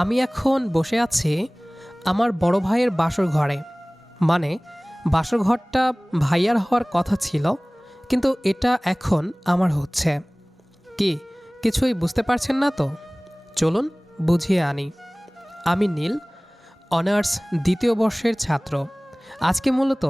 আমি এখন বসে আছি আমার বড় ভাইয়ের বাসর ঘরে। মানে বাসর ঘরটা ভাইয়ার হওয়ার কথা ছিল, কিন্তু এটা এখন আমার হচ্ছে। কি, কিছুই বুঝতে পারছেন না তো? চলুন বুঝিয়ে আনি। আমি নীল, অনার্স দ্বিতীয় বর্ষের ছাত্র। আজকে মূলত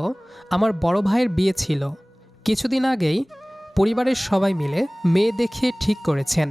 আমার বড় ভাইয়ের বিয়ে ছিল। কিছুদিন আগেই পরিবারের সবাই মিলে মেয়ে দেখে ঠিক করেছেন।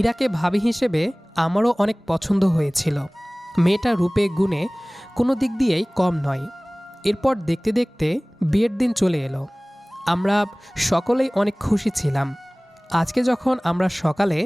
ইরাকে ভাবি হিসেবে আমারও অনেক পছন্দ হয়েছিল। মেয়েটা রূপে গুণে কোনো দিক দিয়েই কম নয়। এরপর দেখতে দেখতে বিয়ের দিন চলে এলো। আমরা সকলেই অনেক খুশি ছিলাম। আজকে যখন আমরা সকালে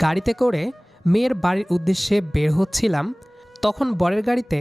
গাড়িতে করে মেয়ের বাড়ির উদ্দেশ্যে বের হচ্ছিলাম, তখন বরের গাড়িতে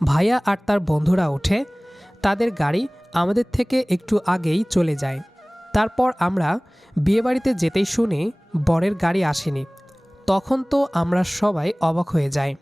ভাইয়া আর তার বন্ধুরা ওঠে। তাদের গাড়ি আমাদের থেকে একটু আগেই চলে যায়। তারপর আমরা বিয়েবাড়িতে যেতেই শুনি বরের গাড়ি আসেনি। তখন তো আমরা সবাই অবাক হয়ে যাই।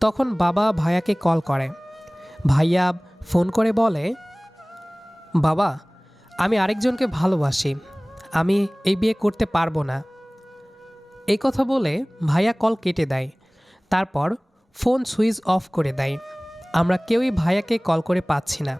তখন বাবা ভাইয়াকে কল করে। ভাইয়া ফোন করে বলে, বাবা, আমি আরেকজনকে ভালোবাসি। আমি এই বিয়ে করতে পারব না। এই কথা বলে ভাইয়া কল কেটে দেয়। তারপর ফোন সুইচ অফ করে দেয়। আমরা কেউই ভাইয়াকে কল করে পাচ্ছি না।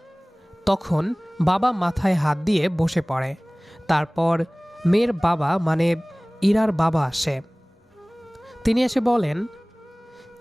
তখন বাবা মাথায় হাত দিয়ে বসে পড়ে। তারপর মেয়ের বাবা মানে ইরার বাবা আসে। তিনি এসে বলেন,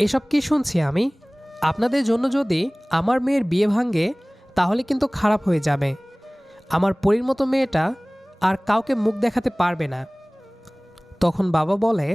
এসব কি শুনছি আমি? আপনাদের জন্য যদি আমার মেয়ের বিয়ে ভাঙে, তাহলে কিন্তু খারাপ হয়ে যাবে। আমার পরীর মতো মেয়েটা আর কাউকে মুখ দেখাতে পারবে না। তখন বাবা বলে,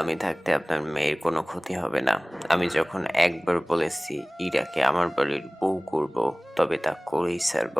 আমি থাকতে আপনার মেয়ের কোনো ক্ষতি হবে না। আমি যখন একবার বলেছি, ইরাকে আমার বাড়ির বউ করব, তবে তা করেই ছাড়ব।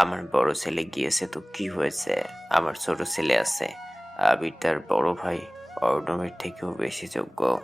আমার বড় ছেলে গিয়েছে তো কি হয়েছে? আমার ছোট ছেলে আছে। আবির তার বড় ভাই অর্ণবের থেকেও বেশি যোগ্য।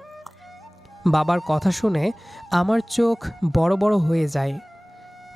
বাবার কথা শুনে আমার চোখ বড় বড় হয়ে যায়।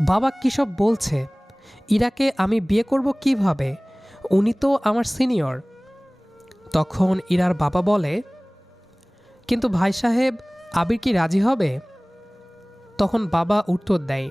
বাবা কী সব বলছে? ইরাকে আমি বিয়ে করব কীভাবে? উনি তো আমার সিনিয়র। তখন ইরার বাবা বলে কিন্তু ভাই সাহেব আবির কি রাজি হবে? তখন বাবা উত্তর দেয়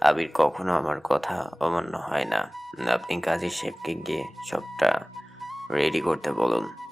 আবির কখনো আমার কথা অমান্য হয় না। আপনি কাজী শেফকে গিয়ে সবটা রেডি করতে বলুন।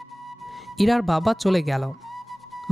ইরার বাবা চলে গেল।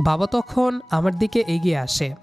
বাবা তখন আমার দিকে এগিয়ে আসে।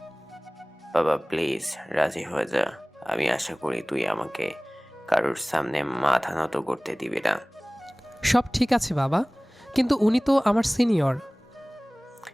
বাবা প্লিজ রাজি হয়ে যা। আমি আশা করি তুই আমাকে কারোর সামনে মাথা নত করতে দিবি না। সব ঠিক আছে বাবা কিন্তু উনি তো আমার সিনিয়র।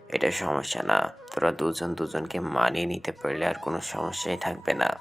এটা সমস্যা না। তোরা দুজন দুজনকে মানিয়ে নিতে পারলে আর কোনো সমস্যাই থাকবে না।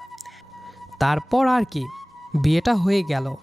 তারপর আর কি বিয়েটা হয়ে গেল।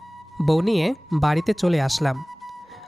বউ নিয়ে বাড়িতে চলে আসলাম।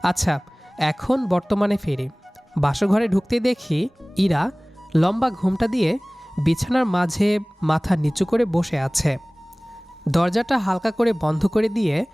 আচ্ছা এখন বর্তমানে ফিরি। বাসঘরে ঢুকতে দেখি ইরা লম্বা ঘুমটা দিয়ে বিছানার মাঝে মাথা নিচু করে বসে আছে। দরজাটা হালকা করে বন্ধ করে দিয়ে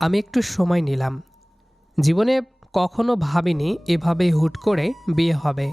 আমি একটু সময় নিলাম। জীবনে কখনো ভাবিনি এভাবে হুট করে বিয়ে হবে।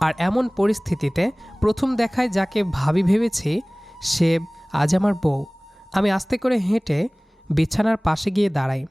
আর এমন পরিস্থিতিতে প্রথম দেখায় যাকে ভাবি ভেবেছি, সে আজ আমার বউ। আমি আস্তে করে হেঁটে বিছানার পাশে গিয়ে দাঁড়াই।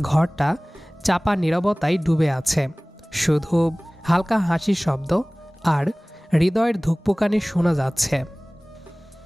ঘরটা চাপা নীরবতায় ডুবে আছে। শুধু হালকা হাসির শব্দ আর হৃদয়ের ধুকপুকানি শোনা যাচ্ছে।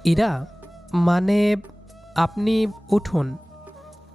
ইরা মানে আপনি উঠুন।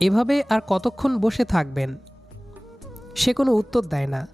এভাবে আর কতক্ষণ বসে থাকবেন? সে কোনো উত্তর দেয় না।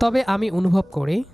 তবে আমি অনুভব করি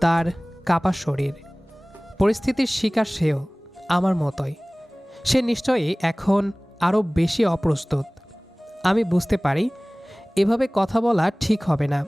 তার কাপা শরীর। পরিস্থিতির শিকার সেও, আমার মতোই। সে নিশ্চয়ই এখন আরও বেশি অপ্রস্তুত। আমি বুঝতে পারি এভাবে কথা বলা ঠিক হবে না।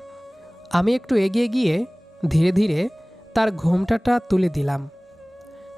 আমি একটু এগিয়ে গিয়ে ধীরে ধীরে তার ঘোমটাটা তুলে দিলাম।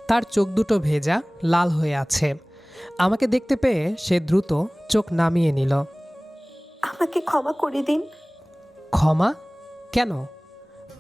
তার চোখ দুটো ভেজা লাল হয়ে আছে। আমাকে দেখতে পেয়ে সে দ্রুত চোখ নামিয়ে নিল। আমাকে ক্ষমা করে দিন। ক্ষমা? কেন?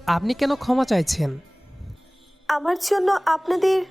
আপনি কেন ক্ষমা চাইছেন? আমার জন্য আপনাদের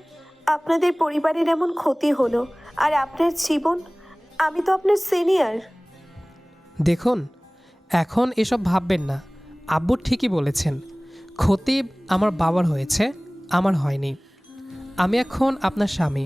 আপনাদের পরিবারের এমন ক্ষতি হলো। আর আপনার জীবন আমি তো আপনার সিনিয়র। দেখুন এখন এসব ভাববেন না। আব্বু ঠিকই বলেছেন ক্ষতি আমার বাবার হয়েছে, আমার হয়নি। আমি এখন আপনার স্বামী,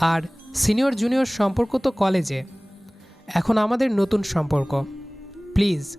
আর সিনিয়র জুনিয়র সম্পর্ক তো কলেজে। এখন আমাদের নতুন সম্পর্ক। প্লিজ।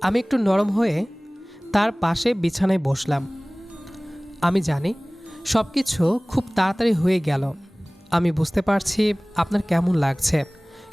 আমি একটু নরম হয়ে তার পাশে বিছানায় বসলাম। আমি জানি সব কিছু খুব তাড়াতাড়ি হয়ে গেল। আমি বুঝতে পারছি আপনার কেমন লাগছে,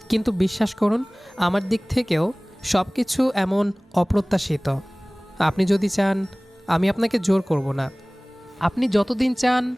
কিন্তু বিশ্বাস করুন, আমার দিক থেকেও সব কিছু এমন অপ্রত্যাশিত। আপনি যদি চান আমি আপনাকে জোর করব না। আপনি যতদিন চান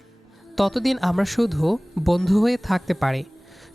ততদিন আমরা শুধু বন্ধু হয়ে থাকতে পারি।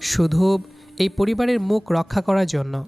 শুধু এই পরিবারের মুখ রক্ষা করার জন্য।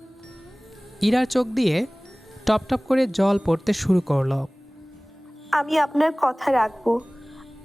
ইরার চোখ দিয়ে টপ টপ করে জল পড়তে শুরু করল। আমি আপনার কথা রাখব।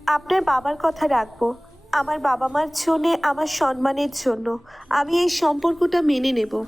আপনার বাবার কথা রাখব। আমার বাবা মার জন্যে আমার সম্মানের জন্য। আমি এই সম্পর্কটা মেনে নেব।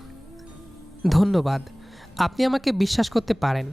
ধন্যবাদ। আপনি আমাকে বিশ্বাস করতে পারেন।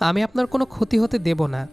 আমি আপনার কোনো ক্ষতি হতে দেব না।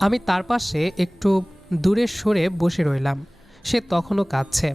আমি তার পাশে একটু দূরে সরে বসে রইলাম। সে তখনও কাঁদছে।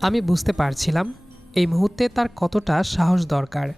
আমি বুঝতে পারছিলাম, এই মুহূর্তে তার কতটা সাহস দরকার।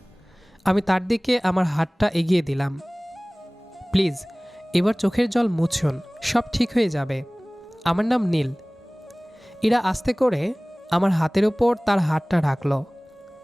আমি তার দিকে আমার হাতটা এগিয়ে দিলাম। প্লিজ, এবার চোখের জল মুছুন। সব ঠিক হয়ে যাবে। আমার নাম নীল। এরা আস্তে করে আমার হাতের ওপর তার হাতটা রাখল।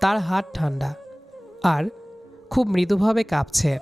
তার হাত ঠান্ডা। আর খুব মৃদুভাবে কাঁপছে।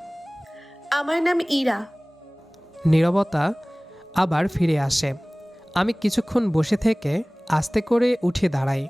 আমার নাম ইরা। নীরবতা আবার ফিরে আসে। আমি কিছুক্ষণ বসে থেকে আস্তে করে উঠে দাঁড়াই।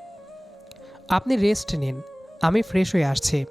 আপনি রেস্ট নিন আমি ফ্রেশ হয়ে আসছি।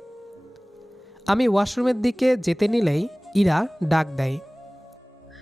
আমি ওয়াশরুমের দিকে যেতে নিলেই ইরা ডাক দেয়।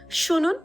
শুনুন।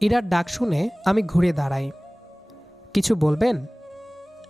ইরার ডাক শুনে আমি ঘুরে দাঁড়াই। কিছু বলবেন?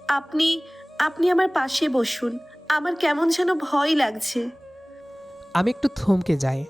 আপনি আপনি আমার পাশে বসুন। আমার কেমন যেন ভয় লাগছে। আমি একটু থমকে যাই।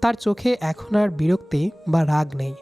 তার চোখে এখন আর বিরক্তি বা রাগ নেই।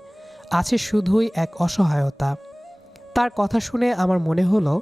আছে শুধুই এক অসহায়তা। তার কথা শুনে আমার মনে হলো,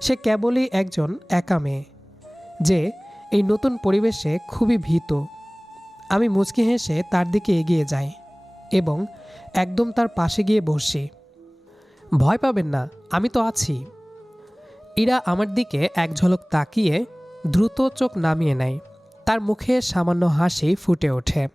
সে কেবলই একজন একা মেয়ে, যে এই নতুন পরিবেশে খুবই ভীত। আমি মুচকি হেসে তার দিকে এগিয়ে যাই এবং একদম তার পাশে গিয়ে বসি। ভয় পাবেন না, আমি তো আছি। ইরা আমার দিকে এক ঝলক তাকিয়ে দ্রুত চোখ নামিয়ে নেয়। তার মুখে সামান্য হাসি ফুটে ওঠে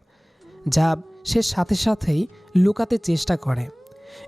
যা সে সাথে সাথেই লুকাতে চেষ্টা করে।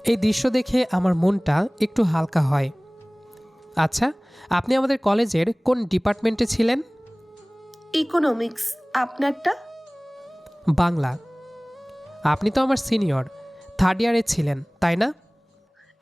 এই দৃশ্য দেখে আমার মনটা একটু হালকা হয়। আচ্ছা আপনি আমাদের কলেজের কোন ডিপার্টমেন্টে ছিলেন? ইকোনমিক্স আপনারটা? বাংলা। আপনি তো আমার সিনিয়র থার্ড ইয়ারে ছিলেন তাই না?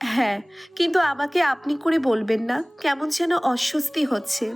হ্যাঁ কিন্তু আমাকে আপনি করে বলবেন না কেমন যেন অস্বস্তি হচ্ছে।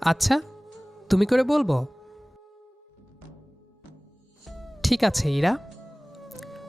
আচ্ছা তুমি করে বলব? ঠিক আছে, ইরা।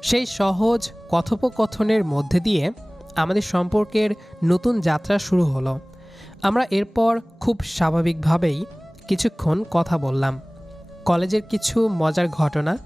সেই সহজ কথোপকথনের মধ্যে দিয়ে আমাদের সম্পর্কের নতুন যাত্রা শুরু হলো। আমরা এরপর খুব স্বাভাবিকভাবেই কিছুক্ষণ কথা বললাম। কলেজের কিছু মজার ঘটনা,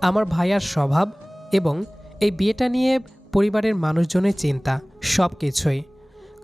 আমার ভাইয়ার স্বভাব এবং এই বিয়েটা নিয়ে পরিবারের মানুষজনের চিন্তা সব কিছুই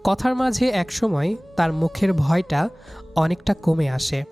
কথার মাঝে একসময় তার মুখের ভয়টা অনেকটা কমে আসে।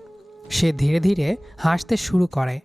সে ধীরে ধীরে হাসতে শুরু করে।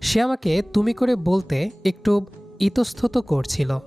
সে আমাকে তুমি করে বলতে একটু ইতস্তত করছিল।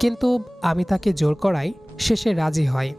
কিন্তু আমি তাকে জোর করাই শেষে রাজি হয়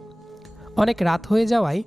অনেক রাত হয়ে যাওয়ায়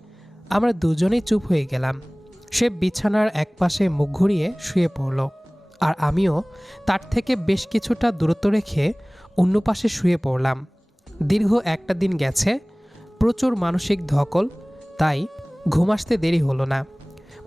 আমরা দুজনেই চুপ হয়ে গেলাম। সে বিছানার একপাশে মুখ ঘুরিয়ে শুয়ে পড়ল। আর আমিও তার থেকে বেশ কিছুটা দূরত্ব রেখে অন্য পাশে শুয়ে পড়লাম। দীর্ঘ একটা দিন গেছে, প্রচুর মানসিক ধকল, তাই ঘুম আসতে দেরি হলো না।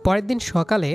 পরের দিন সকালে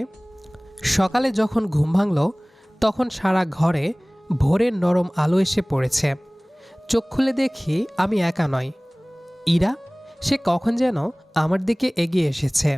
সকালে যখন ঘুম ভাঙল, তখন সারা ঘরে ভোরের নরম আলো এসে পড়েছে। চোখ খুলে দেখি আমি একা নয় ইরা, সে কখন যেন আমার দিকে এগিয়ে এসেছে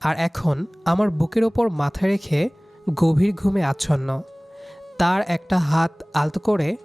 আর এখন আমার বুকের ওপর মাথা রেখে গভীর ঘুমে আচ্ছন্ন। তার একটা হাত আলতো করে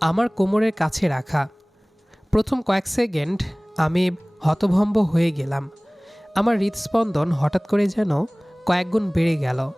আমার কোমরের কাছে রাখা। প্রথম কয়েক সেকেন্ড আমি হতভম্ব হয়ে গেলাম। আমার হৃদস্পন্দন হঠাৎ করে যেন কয়েকগুণ বেড়ে গেল।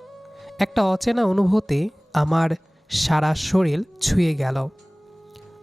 একটা অচেনা অনুভূতি আমার সারা শরীর ছুঁয়ে গেল।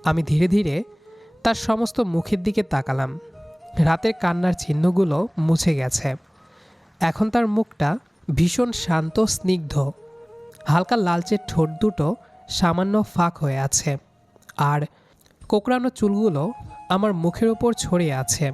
আমি ধীরে ধীরে তার সমস্ত মুখের দিকে তাকালাম। রাতের কান্নার চিহ্নগুলো মুছে গেছে। এখন তার মুখটা ভীষণ শান্ত, স্নিগ্ধ। হালকা লালচে ঠোঁট দুটো সামান্য ফাঁক হয়ে আছে। আর কোকড়ানো চুলগুলো আমার মুখের ওপর ছড়িয়ে আছে।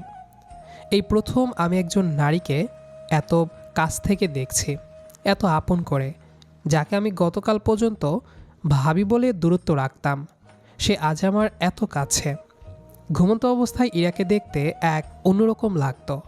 এই প্রথম আমি একজন নারীকে এত কাছ থেকে দেখছি, এত আপন করে, যাকে আমি গতকাল পর্যন্ত ভাবি বলে দূরত্ব রাখতাম। সে আজ আমার এত কাছে। ঘুমন্ত অবস্থায় ইরাকে দেখতে এক অন্যরকম লাগতো।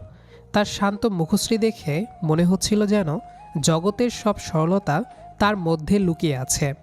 তার শান্ত মুখশ্রী দেখে মনে হচ্ছিল যেন জগতের সব সরলতা তার মধ্যে লুকিয়ে আছে।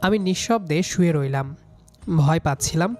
আমি নিঃশব্দে শুয়ে রইলাম। ভয় পাচ্ছিলাম।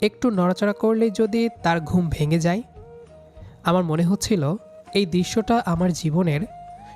একটু নড়াচড়া করলেই যদি তার ঘুম ভেঙে যায় আমার মনে হচ্ছিল এই দৃশ্যটা আমার জীবনের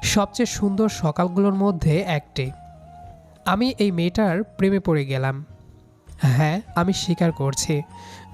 সবচেয়ে সুন্দর সকালগুলোর মধ্যে একটি। আমি এই মেয়েটার প্রেমে পড়ে গেলাম। হ্যাঁ আমি স্বীকার করছি।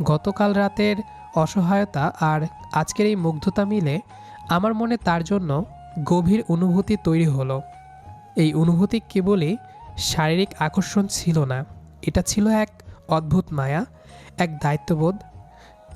গতকাল রাতের অসহায়তা আর আজকের এই মুগ্ধতা মিলে আমার মনে তার জন্য গভীর অনুভূতি তৈরি হলো। এই অনুভূতি কেবলই শারীরিক আকর্ষণ ছিল না। এটা ছিল এক অদ্ভুত মায়া, এক দায়িত্ববোধ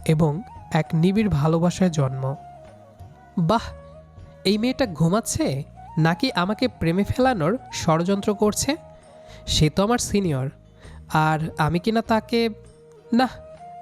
এবং এক নিবিড় ভালোবাসায় জন্ম। বাহ, এই মেয়েটা ঘুমাচ্ছে? নাকি আমাকে প্রেমে ফেলানোর ষড়যন্ত্র করছে? সে তো আমার সিনিয়র। আর আমি কিনা তাকে না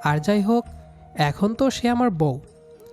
আর যাই হোক, এখন তো সে আমার বউ।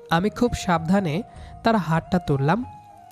আমি খুব সাবধানে তার হাতটা তুললাম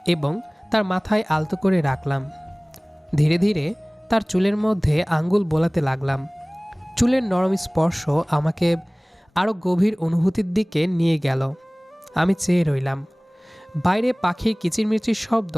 এবং তার মাথায় আলতো করে রাখলাম। ধীরে ধীরে তার চুলের মধ্যে আঙ্গুল বোলাতে লাগলাম। চুলের নরম স্পর্শ আমাকে আরও গভীর অনুভূতির দিকে নিয়ে গেল। আমি চেয়ে রইলাম। বাইরে পাখির কিচিরমিচির শব্দ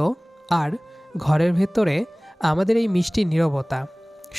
আর ঘরের ভেতরে আমাদের এই মিষ্টি নীরবতা,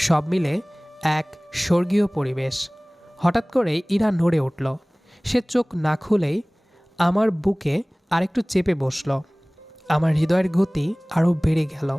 সব মিলে এক স্বর্গীয় পরিবেশ। হঠাৎ করে ইরা নড়ে উঠল। সে চোখ না খুলেই আমার বুকে আরেকটু চেপে বসল। আমার হৃদয়ের গতি আরও বেড়ে গেল।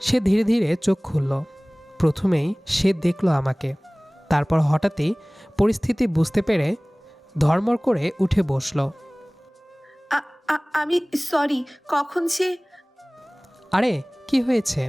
সে ধীরে ধীরে চোখ খুলল। প্রথমেই সে দেখল আমাকে। তারপর হঠাৎই পরিস্থিতি বুঝতে পেরে ধর্মর করে উঠে বসল। আমি সরি কখন যে? আরে কি হয়েছে?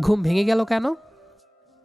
ঘুম ভেঙে গেল কেন?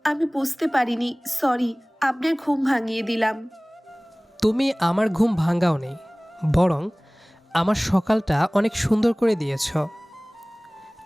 আমি বুঝতে পারিনি সরি আপনার ঘুম ভাঙিয়ে দিলাম। তুমি আমার ঘুম ভাঙ্গাও নেই বরং আমার সকালটা অনেক সুন্দর করে দিয়েছ।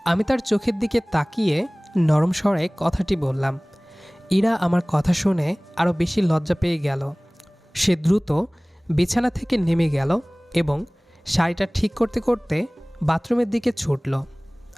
আমি তার চোখের দিকে তাকিয়ে নরম স্বরে কথাটি বললাম। ইরা আমার কথা শুনে আরও বেশি লজ্জা পেয়ে গেল। সে দ্রুত বিছানা থেকে নেমে গেল এবং শাড়িটা ঠিক করতে করতে বাথরুমের দিকে ছুটল।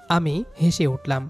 আমি হেসে উঠলাম,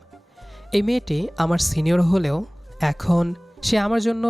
এই মেয়েটি আমার সিনিয়র হলেও এখন সে আমার জন্য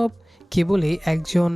কেবলই একজন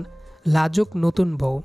লাজুক নতুন বউ।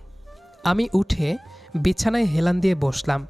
আমি উঠে বিছানায় হেলান দিয়ে বসলাম।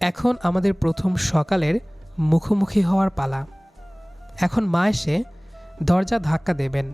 এখন আমাদের প্রথম সকালের মুখোমুখি হওয়ার পালা। এখন মা এসে দরজা ধাক্কা দেবেন।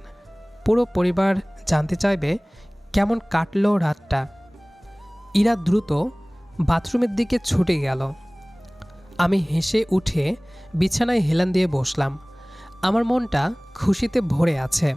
পুরো পরিবার জানতে চাইবে কেমন কাটলো রাতটা। ইরা দ্রুত বাথরুমের দিকে ছুটে গেল। আমি হেসে উঠে বিছানায় হেলান দিয়ে বসলাম। আমার মনটা খুশিতে ভরে আছে।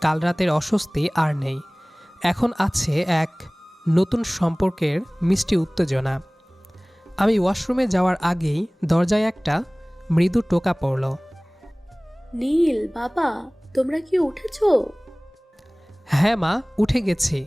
কাল রাতের অস্বস্তি আর নেই। এখন আছে এক নতুন সম্পর্কের মিষ্টি উত্তেজনা। আমি ওয়াশরুমে যাওয়ার আগেই দরজায় একটা মৃদু টোকা পড়ল। নীল বাবা তোমরা কি উঠেছো? হ্যাঁ মা উঠে গেছি।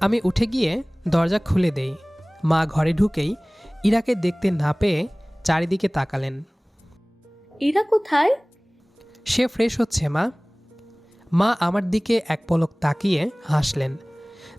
আমি উঠে গিয়ে দরজা খুলে দেই। মা ঘরে ঢুকেই ইরাকে দেখতে না পেয়ে চারিদিকে তাকালেন। ইরা কোথায়? সে ফ্রেশ হচ্ছে মা। মা আমার দিকে এক পলক তাকিয়ে হাসলেন।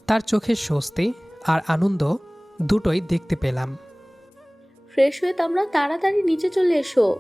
তার চোখের স্বস্তি আর আনন্দ দুটোই দেখতে পেলাম। ফ্রেশ হয়ে তোমরা তাড়াতাড়ি নিচে চলে এসো।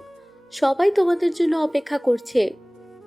সবাই তোমাদের জন্য অপেক্ষা করছে।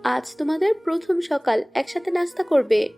আজ তোমাদের প্রথম সকাল, একসাথে নাস্তা করবে।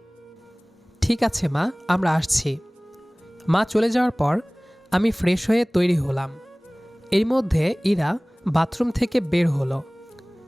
ঠিক আছে, মা, আমরা আসছি। মা চলে যাওয়ার পর আমি ফ্রেশ হয়ে তৈরি হলাম। এর মধ্যে ইরা বাথরুম থেকে বের হলো।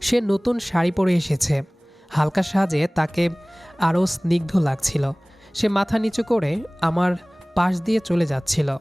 সে নতুন শাড়ি পরে এসেছে। হালকা সাজে তাকে আরও স্নিগ্ধ লাগছিল। সে মাথা নিচু করে আমার পাশ দিয়ে চলে যাচ্ছিল।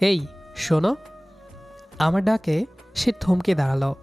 এই, শোনো। আমার ডাকে সে থমকে দাঁড়াল।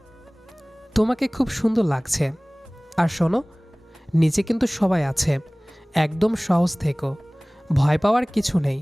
তোমাকে খুব সুন্দর লাগছে। আর শোনো, নিচে কিন্তু সবাই আছে। একদম সহজ থেকো। ভয় পাওয়ার কিছু নেই।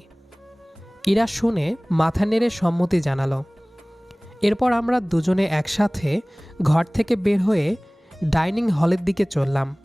ইরা শুনে মাথা নেড়ে সম্মতি জানালো। এরপর আমরা দুজনে একসাথে ঘর থেকে বের হয়ে ডাইনিং হলের দিকে চললাম।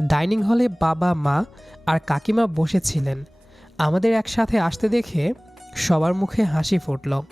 ডাইনিং হলে বাবা, মা আর কাকিমা বসেছিলেন। আমাদের একসাথে আসতে দেখে সবার মুখে হাসি ফুটল।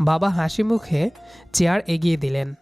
বাবা হাসি মুখে চেয়ার এগিয়ে দিলেন।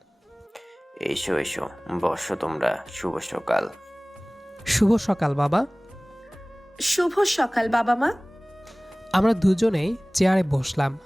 এসো এসো বসো তোমরা। শুভ সকাল। শুভ সকাল বাবা। শুভ সকাল বাবা মা। আমরা দুজনেই চেয়ারে বসলাম।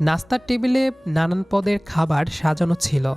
নাস্তার টেবিলে নানান পদের খাবার সাজানো ছিল।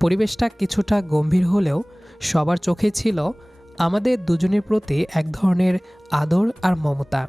পরিবেশটা কিছুটা গম্ভীর হলেও সবার চোখে ছিল আমাদের দুজনের প্রতি এক ধরনের আদর আর মমতা।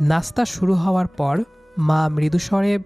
নাস্তা শুরু হওয়ার পর মা মৃদুস্বরে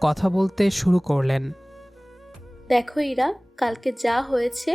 কথা বলতে শুরু করলেন। দেখো ইরা কালকে যা হয়েছে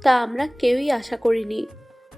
তা আমরা কেউই আশা করিনি।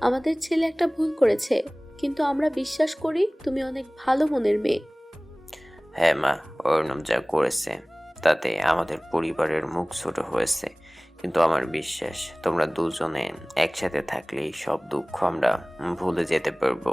আমাদের ছেলে একটা ভুল করেছে কিন্তু আমরা বিশ্বাস করি তুমি অনেক ভালো মনের মেয়ে। হ্যাঁ মা অর্ণব যা করেছে তাতে আমাদের পরিবারের মুখ ছোট হয়েছে কিন্তু আমার বিশ্বাস তোমরা দুজনে একসাথে থাকলেই সব দুঃখ আমরা ভুলে যেতে পারব।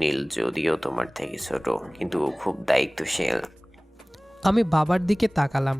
নীল যদিও তোমার থেকে ছোট কিন্তু ও খুব দায়িত্বশীল। আমি বাবার দিকে তাকালাম।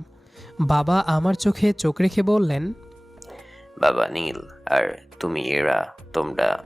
বাবা আমার চোখে চোখ রেখে বললেন বাবা নীল আর তুমি এরা তোমরা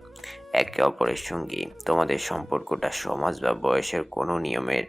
একে অপরের সঙ্গী। তোমাদের সম্পর্কটা সমাজ বা বয়সের কোনো নিয়মের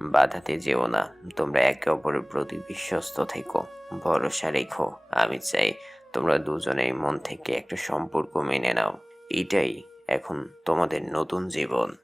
বাধাতে যেও না। তোমরা একে অপরের প্রতি বিশ্বস্ত থেকো ভরসা রেখো। আমি চাই তোমরা দুজনেই মন থেকে একটা সম্পর্ক মেনে নাও। এটাই এখন তোমাদের নতুন জীবন।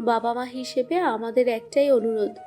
বাবা মা হিসেবে আমাদের একটাই অনুরোধ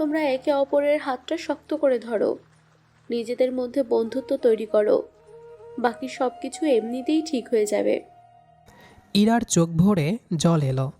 তোমরা একে অপরের হাতটা শক্ত করে ধরো। নিজেদের মধ্যে বন্ধুত্ব তৈরি করো। বাকি সব কিছু এমনিতেই ঠিক হয়ে যাবে। ইরার চোখ ভরে জল এলো।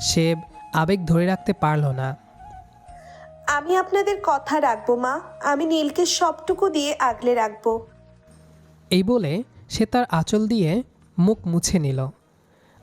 সে আবেগ ধরে রাখতে পারল না। আমি আপনাদের কথা রাখব মা। আমি নীলকে সবটুকু দিয়ে আগলে রাখব। এই বলে সে তার আঁচল দিয়ে মুখ মুছে নিল।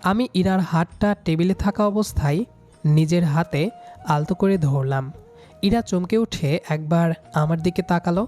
আমি ইরার হাতটা টেবিলে থাকা অবস্থায় নিজের হাতে আলতো করে ধরলাম। ইরা চমকে উঠে একবার আমার দিকে তাকালো,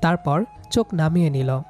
তারপর চোখ নামিয়ে নিল।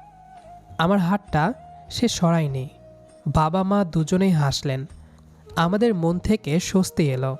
আমার হাতটা সে সরায়নি। বাবা মা দুজনেই হাসলেন। আমাদের মন থেকে স্বস্তি এলো।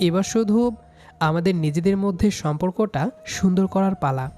এবার শুধু আমাদের নিজেদের মধ্যে সম্পর্কটা সুন্দর করার পালা।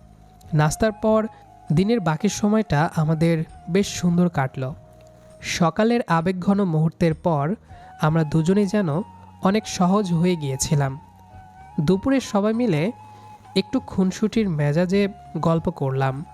নাস্তার পর দিনের বাকি সময়টা আমাদের বেশ সুন্দর কাটলো। সকালের আবেগঘন মুহূর্তের পর আমরা দুজনেই যেন অনেক সহজ হয়ে গিয়েছিলাম। দুপুরে সবাই মিলে একটু খুনসুটির মেজাজে গল্প করলাম।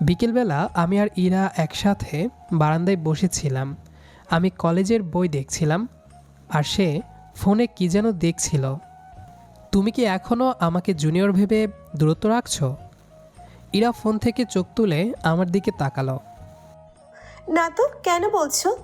বিকেলবেলা আমি আর ইরা একসাথে বারান্দায় বসেছিলাম। আমি কলেজের বই দেখছিলাম আর সে ফোনে কি যেন দেখছিল। তুমি কি এখনও আমাকে জুনিয়র ভেবে দূরত্ব রাখছ? ইরা ফোন থেকে চোখ তুলে আমার দিকে তাকালো। না তো কেন বলছো?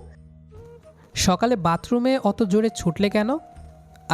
সকালে বাথরুমে অত জোরে ছুটলে কেন?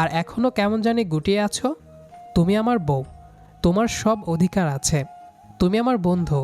আর এখনও কেমন জানি গুটিয়ে আছো? তুমি আমার বউ। তোমার সব অধিকার আছে। তুমি আমার বন্ধু।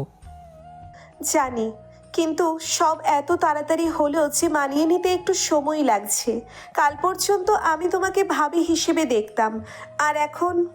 জানি কিন্তু সব এত তাড়াতাড়ি হলেও যে মানিয়ে নিতে একটু সময় লাগছে। কাল পর্যন্ত আমি তোমাকে ভাবি হিসেবে দেখতাম। আর এখন?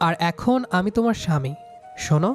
আর এখন আমি তোমার স্বামী। শোনো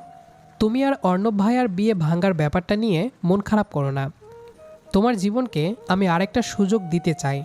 তুমি আর অর্ণব ভাইয়ার বিয়ে ভাঙার ব্যাপারটা নিয়ে মন খারাপ করো না। তোমার জীবনকে আমি আরেকটা সুযোগ দিতে চাই।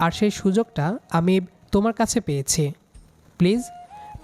আর সেই সুযোগটা আমি তোমার কাছে পেয়েছি। প্লিজ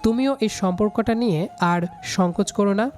তুমিও এই সম্পর্কটা নিয়ে আর সংকোচ করো না।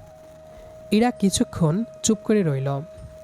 ইরা কিছুক্ষণ চুপ করে রইল।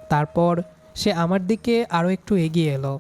তারপর সে আমার দিকে আরও একটু এগিয়ে এলো।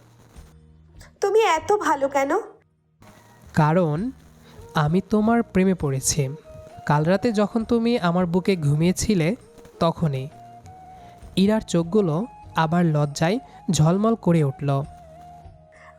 তুমি এত ভালো কেন? কারণ আমি তোমার প্রেমে পড়েছি। কাল রাতে যখন তুমি আমার বুকে ঘুমিয়েছিলে তখনই। ইরার চোখগুলো আবার লজ্জায় ঝলমল করে উঠল।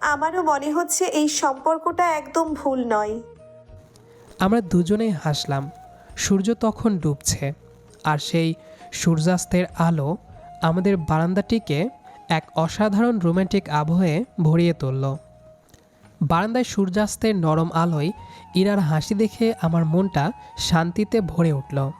আমারও মনে হচ্ছে এই সম্পর্কটা একদম ভুল নয়। আমরা দুজনেই হাসলাম। সূর্য তখন ডুবছে। আর সেই সূর্যাস্তের আলো আমাদের বারান্দাটিকে এক অসাধারণ রোম্যান্টিক আবহে ভরিয়ে তুলল। বারান্দায় সূর্যাস্তের নরম আলোয় ইরার হাসি দেখে আমার মনটা শান্তিতে ভরে উঠল।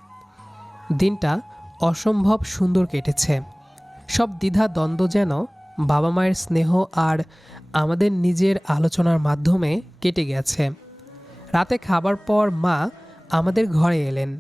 দিনটা অসম্ভব সুন্দর কেটেছে। সব দ্বিধা দ্বন্দ্ব যেন বাবা মায়ের স্নেহ আর আমাদের নিজের আলোচনার মাধ্যমে কেটে গেছে। রাতে খাবার পর মা আমাদের ঘরে এলেন।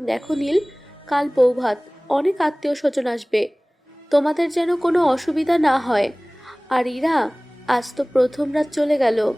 দেখো নীল কাল বউ ভাত অনেক আত্মীয় স্বজন আসবে। তোমাদের যেন কোনো অসুবিধা না হয়। আর ইরা আজ তো প্রথম রাত চলে গেল।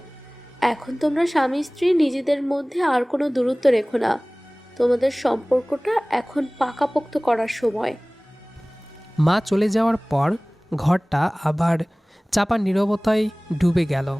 এখন তোমরা স্বামী স্ত্রী নিজেদের মধ্যে আর কোনো দূরত্ব রেখো না। তোমাদের সম্পর্কটা এখন পাকাপোক্ত করার সময়। মা চলে যাওয়ার পর ঘরটা আবার চাপা নীরবতায় ডুবে গেল।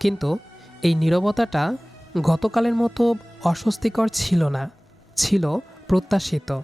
কিন্তু এই নীরবতাটা গতকালের মতো অস্বস্তিকর ছিল না ছিল প্রত্যাশিত।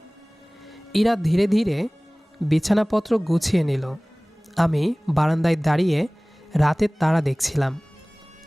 ইরা ধীরে ধীরে বিছানাপত্র গুছিয়ে নিল। আমি বারান্দায় দাঁড়িয়ে রাতের তারা দেখছিলাম।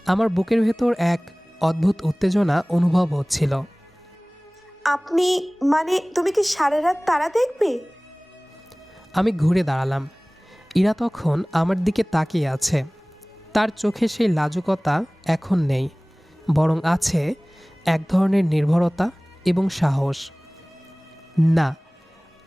আমার বুকের ভেতর এক অদ্ভুত উত্তেজনা অনুভব হচ্ছিল। আপনি মানে তুমি কি সারা রাত তারা দেখবে? আমি ঘুরে দাঁড়ালাম। ইরা তখন আমার দিকে তাকিয়ে আছে। তার চোখে সেই লাজুকতা এখন নেই বরং আছে এক ধরনের নির্ভরতা এবং সাহস। না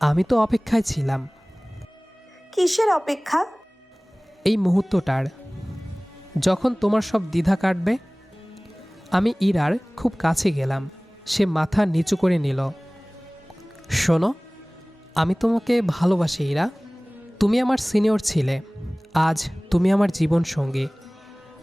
আমি তো অপেক্ষায় ছিলাম। কিসের অপেক্ষা? এই মুহূর্তটার। যখন তোমার সব দ্বিধা কাটবে আমি ইরার খুব কাছে গেলাম। সে মাথা নিচু করে নিল। শোনো আমি তোমাকে ভালোবাসি ইরা। তুমি আমার সিনিয়র ছিলে। আজ তুমি আমার জীবন সঙ্গী।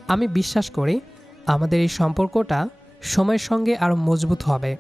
আমি বিশ্বাস করি আমাদের এই সম্পর্কটা সময়ের সঙ্গে আরও মজবুত হবে।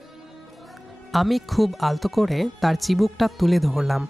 আমি খুব আলতো করে তার চিবুকটা তুলে ধরলাম,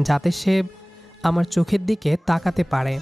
যাতে সে আমার চোখের দিকে তাকাতে পারে।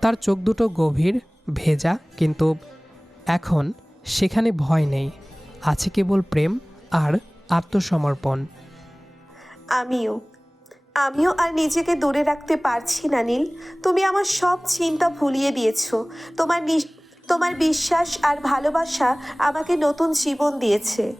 তার চোখ দুটো গভীর, ভেজা, কিন্তু এখন সেখানে ভয় নেই। আছে কেবল প্রেম আর আত্মসমর্পণ। আমিও। আমিও আর নিজেকে দূরে রাখতে পারছি না, নীল। তুমি আমার সব চিন্তা ভুলিয়ে দিয়েছ। তোমার তোমার বিশ্বাস আর ভালোবাসা আমাকে নতুন জীবন দিয়েছে।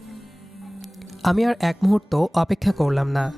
আমি আর এক মুহূর্ত অপেক্ষা করলাম না।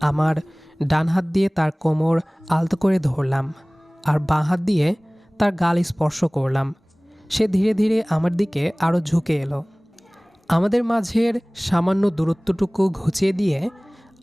আমার ডান হাত দিয়ে তার কোমর আলতো করে ধরলাম আর বাঁ হাত দিয়ে তার গাল স্পর্শ করলাম। সে ধীরে ধীরে আমার দিকে আরও ঝুঁকে এলো। আমাদের মাঝের সামান্য দূরত্বটুকু ঘুচিয়ে দিয়ে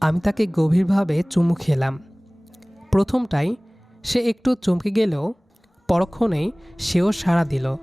আমি তাকে গভীরভাবে চুমু খেলাম। প্রথমটাই সে একটু চমকে গেলেও পরক্ষণেই সেও সাড়া দিল।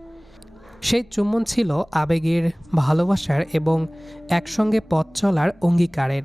সেই চুম্বন ছিল আবেগের, ভালোবাসার এবং একসঙ্গে পথ চলার অঙ্গীকারের।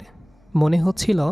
মনে হচ্ছিল,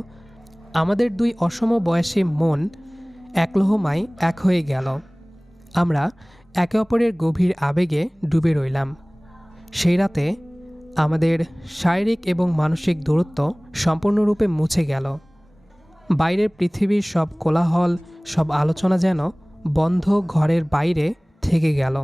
আমাদের দুই অসম বয়সী মন একলহমায় এক হয়ে গেল। আমরা একে অপরের গভীর আবেগে ডুবে রইলাম। সেই রাতে আমাদের শারীরিক এবং মানসিক দূরত্ব সম্পূর্ণরূপে মুছে গেল। বাইরের পৃথিবীর সব কোলাহল, সব আলোচনা যেন বন্ধ ঘরের বাইরে থেকে গেল।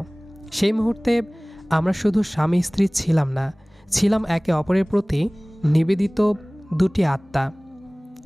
সেই মুহূর্তে আমরা শুধু স্বামী স্ত্রী ছিলাম না, ছিলাম একে অপরের প্রতি নিবেদিত দুটি আত্মা।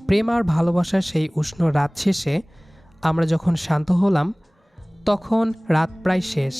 প্রেম আর ভালোবাসার সেই উষ্ণ রাত শেষে আমরা যখন শান্ত হলাম, তখন রাত প্রায় শেষ।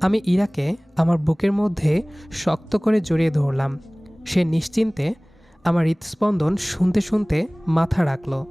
আমি ইরাকে আমার বুকের মধ্যে শক্ত করে জড়িয়ে ধরলাম। সে নিশ্চিন্তে আমার হৃদস্পন্দন শুনতে শুনতে মাথা রাখল।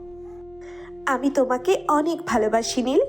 আমি তোমাকে অনেক ভালোবাসি নীল।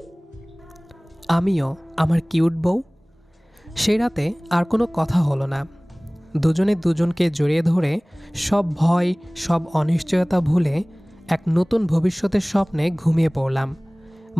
আমিও আমার কিউট বউ। সেই রাতে আর কোনো কথা হলো না। দুজনে দুজনকে জড়িয়ে ধরে সব ভয় সব অনিশ্চয়তা ভুলে এক নতুন ভবিষ্যতের স্বপ্নে ঘুমিয়ে পড়লাম।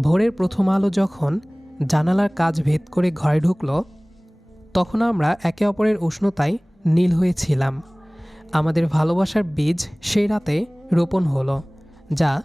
ভোরের প্রথম আলো যখন জানালার কাজ ভেদ করে ঘরে ঢুকলো, তখন আমরা একে অপরের উষ্ণতায় নীল হয়েছিলাম। আমাদের ভালোবাসার বীজ সেই রাতে রোপণ হলো, যা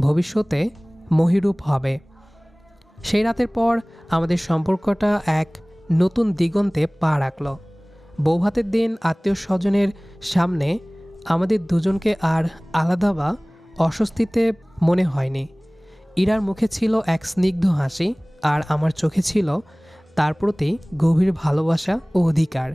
ভবিষ্যতে মহিরূপ হবে। সেই রাতের পর আমাদের সম্পর্কটা এক নতুন দিগন্তে পা রাখল। বৌভাতের দিন আত্মীয় স্বজনের সামনে আমাদের দুজনকে আর আলাদা বা অস্বস্তিতে মনে হয়নি। ইরার মুখে ছিল এক স্নিগ্ধ হাসি আর আমার চোখে ছিল তার প্রতি গভীর ভালোবাসা ও অধিকার।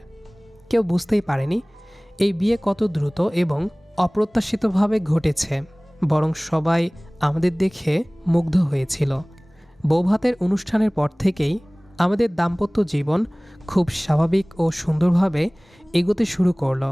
কেউ বুঝতেই পারেনি এই বিয়ে কত দ্রুত এবং অপ্রত্যাশিতভাবে ঘটেছে, বরং সবাই আমাদের দেখে মুগ্ধ হয়েছিল। বৌভাতের অনুষ্ঠানের পর থেকেই আমাদের দাম্পত্য জীবন খুব স্বাভাবিক ও সুন্দরভাবে এগোতে শুরু করল।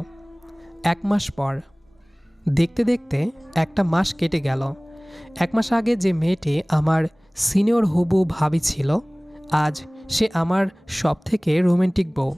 এক মাস পর, দেখতে দেখতে একটা মাস কেটে গেল। এক মাস আগে যে মেয়েটি আমার সিনিয়র হবু ভাবি ছিল, আজ সে আমার সব থেকে রোমান্টিক বউ।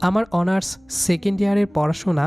আমার অনার্স সেকেন্ড ইয়ারের পড়াশোনা,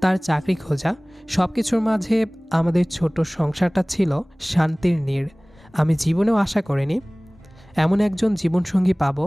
তার চাকরি খোঁজা সব কিছুর মাঝে আমাদের ছোট সংসারটা ছিল শান্তির নীড়। আমি জীবনেও আশা করিনি, এমন একজন জীবনসঙ্গী পাব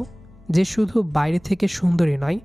যে শুধু বাইরে থেকে সুন্দরী নয়,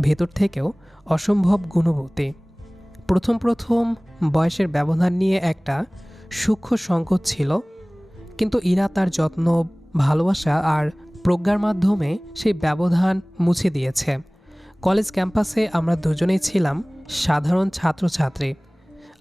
ভেতর থেকেও অসম্ভব গুণবতী। প্রথম প্রথম বয়সের ব্যবধান নিয়ে একটা সূক্ষ্ম সংকট ছিল কিন্তু ইরা তার যত্ন, ভালোবাসা আর প্রজ্ঞার মাধ্যমে সেই ব্যবধান মুছে দিয়েছে। কলেজ ক্যাম্পাসে আমরা দুজনেই ছিলাম সাধারণ ছাত্রছাত্রী।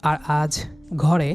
আর আজ ঘরে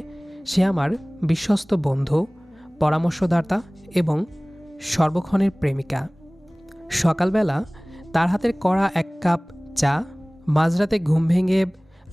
সে আমার বিশ্বস্ত বন্ধু, পরামর্শদাতা এবং সর্বক্ষণের প্রেমিকা। সকালবেলা তার হাতের করা এক কাপ চা, মাঝরাতে ঘুম ভেঙে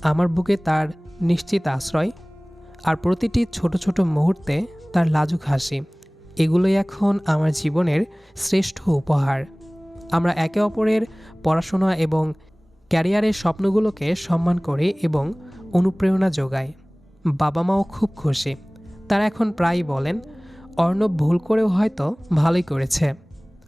আমার বুকে তার নিশ্চিত আশ্রয়, আর প্রতিটি ছোট ছোট মুহূর্তে তার লাজুক হাসি। এগুলোই এখন আমার জীবনের শ্রেষ্ঠ উপহার। আমরা একে অপরের পড়াশোনা এবং ক্যারিয়ারের স্বপ্নগুলোকে সম্মান করে এবং অনুপ্রেরণা যোগাই। বাবা মাও খুব খুশি। তারা এখন প্রায়ই বলেন, অর্ণব ভুল করেও হয়তো ভালোই করেছে।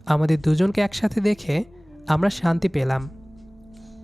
আমাদের দুজনকে একসাথে দেখে আমরা শান্তি পেলাম।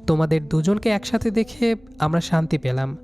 তোমাদের দুজনকে একসাথে দেখে আমরা শান্তি পেলাম।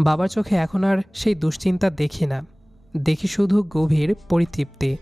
বাবার চোখে এখন আর সেই দুশ্চিন্তা দেখি না। দেখি শুধু গভীর পরিতৃপ্তি।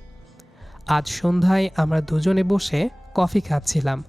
আজ সন্ধ্যায় আমরা দুজনে বসে কফি খাচ্ছিলাম।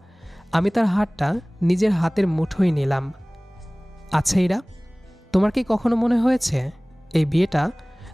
আমি তার হাতটা নিজের হাতের মুঠোয় নিলাম। আচ্ছা ইরা, তোমার কি কখনো মনে হয়েছে এই বিয়েটা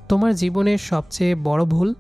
তোমার জীবনের সবচেয়ে বড় ভুল?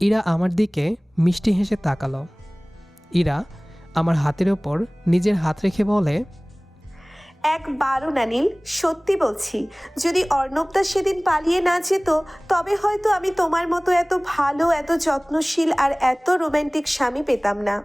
ইরা আমার দিকে মিষ্টি হেসে তাকালো। ইরা আমার হাতের ওপর নিজের হাত রেখে বলে একবারও না নীল সত্যি বলছি, যদি অর্ণবদা সেদিন পালিয়ে না যেত, তবে হয়তো আমি তোমার মতো এত ভালো, এত যত্নশীল আর এত রোমান্টিক স্বামী পেতাম না।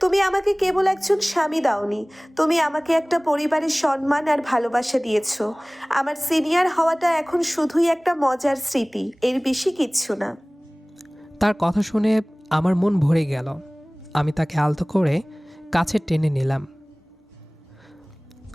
তুমি আমাকে কেবল একজন স্বামী দাওনি, তুমি আমাকে একটা পরিবারের সম্মান আর ভালোবাসা দিয়েছ। আমার সিনিয়র হওয়াটা এখন শুধুই একটা মজার স্মৃতি, এর বেশি কিচ্ছু না। তার কথা শুনে আমার মন ভরে গেল। আমি তাকে আলতো করে কাছে টেনে নিলাম।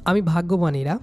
আমি ভাগ্যবানীরা,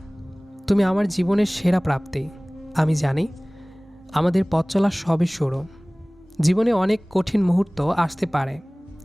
তুমি আমার জীবনের সেরা প্রাপ্তি। আমি জানি, আমাদের পথ চলা সবে শুরু। জীবনে অনেক কঠিন মুহূর্ত আসতে পারে,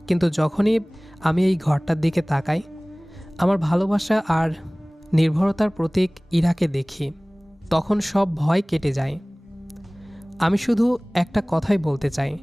কিন্তু যখনই আমি এই ঘরটার দিকে তাকাই, আমার ভালোবাসা আর নির্ভরতার প্রতীক ইরাকে দেখি, তখন সব ভয় কেটে যায়। আমি শুধু একটা কথাই বলতে চাই,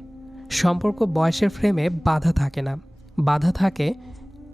সম্পর্ক বয়সের ফ্রেমে বাধা থাকে না। বাধা থাকে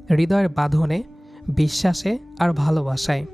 হৃদয়ের বাঁধনে বিশ্বাসে আর ভালোবাসায়।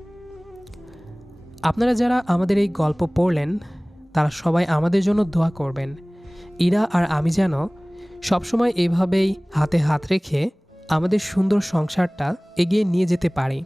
আপনারা যারা আমাদের এই গল্প পড়লেন, তারা সবাই আমাদের জন্য দোয়া করবেন। ইরা আর আমি যেন সবসময় এভাবেই হাতে হাত রেখে আমাদের সুন্দর সংসারটা এগিয়ে নিয়ে যেতে পারি।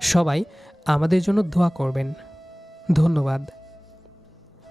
সবাই আমাদের জন্য দোয়া করবেন। ধন্যবাদ।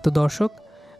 তো দর্শক,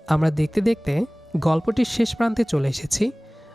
আমরা দেখতে দেখতে গল্পটির শেষ প্রান্তে চলে এসেছি।